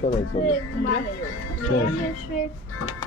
Siadaj sobie. Mamy już Cześć. myszy.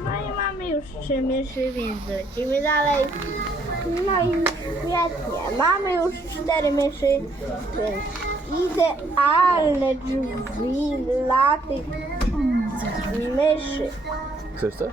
No i mamy już trzy myszy, więc lecimy dalej. No i świetnie. Mamy już cztery myszy, więc idealne drzwi dla tych myszy. Chcesz coś?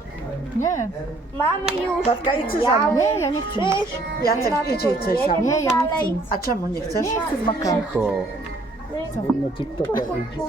Nie, Mamy już Tatka, idź za biały mną. Nie, ja nie chcę. krzyż, Jacek, dlatego idź i coś tam. jedziemy Nie, ja nie dalej. chcę. A czemu nie chcesz? nie chcę z makaronem. Cicho. No Na TikToka idzie.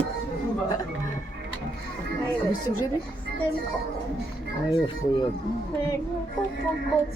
Byś służyli? Tylko No już puk, puk, puk.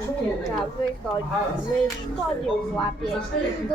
Sztuka wychodzi, mysz chodzi, łapie ślizgu.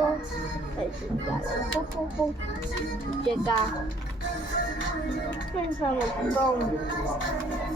Leci dalej, puk, puk, puk. Ucieka. Kręcamy tą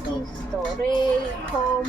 historyjką.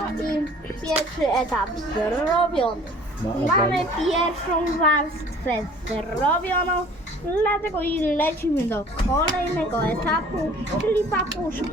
No i pierwszy etap zrobiony. No, Mamy pierwszą warstwę zrobioną, dlatego i lecimy do kolejnego etapu, czyli papuszki.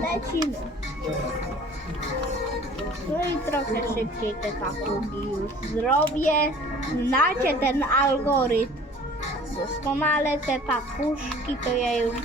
Lecimy. No i trochę szybciej te papugi już zrobię. Znacie ten algorytm. Doskonale te papuszki to ja już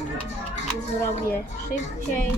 zrobię szybciej.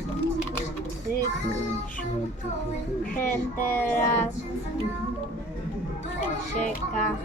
Ten teraz ucieka.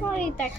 No i tak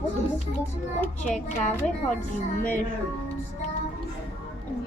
buk, ucieka, wychodzi mysz.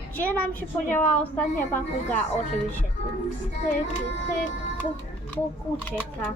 Gdzie nam się podziała ostatnia papuga? Oczywiście. Tyk, tyk, buk, buk, ucieka.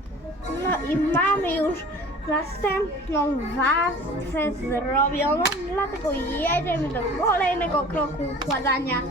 No i mamy już następną warstwę zrobioną, dlatego jedziemy do kolejnego kroku układania,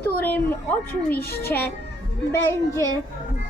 którym oczywiście będzie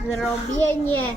zrobienie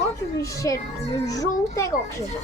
oczywiście żółtego krzyża.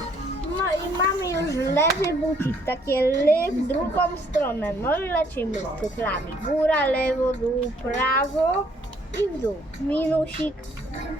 No i mamy już lewy bucik, takie ly w drugą stronę. No i lecimy z cyklami. Góra, lewo, dół, prawo i w dół. Minusik,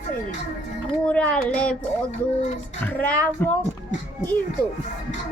czyli góra, lewo, dół, prawo i w dół.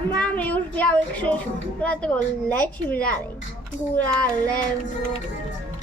Mamy już biały krzyż, dlatego lecimy dalej. Góra, lewo.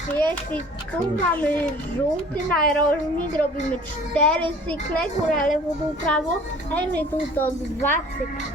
Jeśli tu mamy żółty narożnik, robimy cztery cykle, góra, lewo, dół, prawo, a jeżeli tu to dwa cykle.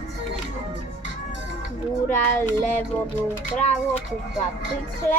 Góra, lewo, dół, prawo, tu dwa cykle.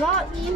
No i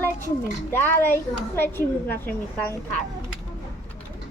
lecimy dalej, lecimy z naszymi sankami.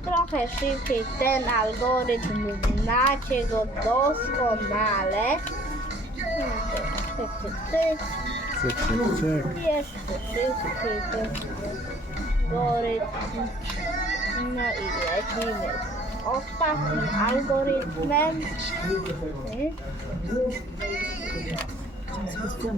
Trochę szybciej ten algorytm znacie go doskonale. Cyk, cyk, cyk. Ten algorytm. No i lecimy z ostatnim algorytmem.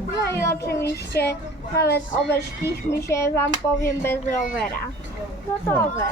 No i oczywiście nawet obeszliśmy się, wam powiem, bez rowera. Gotowe.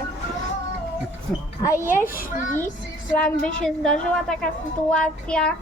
A jeśli wam by się zdarzyła taka sytuacja,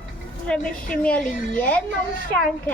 żebyście mieli jedną ściankę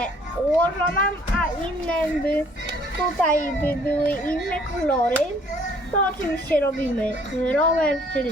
ułożoną, a inne by tutaj by były inne kolory, to oczywiście robimy rower, czyli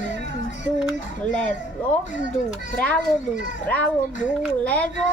dół, lewo, dół, prawo, dół, prawo, dół, lewo.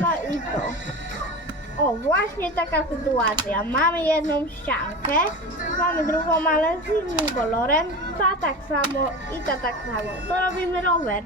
No i to. O, właśnie taka sytuacja. Mamy jedną ściankę, mamy drugą, ale z innym kolorem. Ta tak samo i ta tak samo. To robimy rower.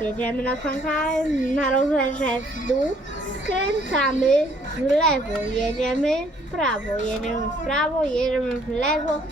Jedziemy na sankach, na rowerze w dół, skręcamy w lewo, jedziemy w prawo, jedziemy w prawo, jedziemy w lewo.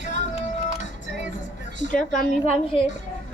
Czasami wam się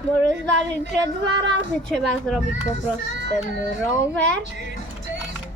może zdarzyć, że dwa razy trzeba zrobić po prostu ten rower.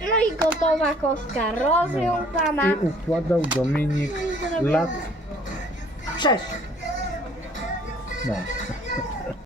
No i gotowa kostka rozwiązana. I układał Dominik lat. Sześć. No.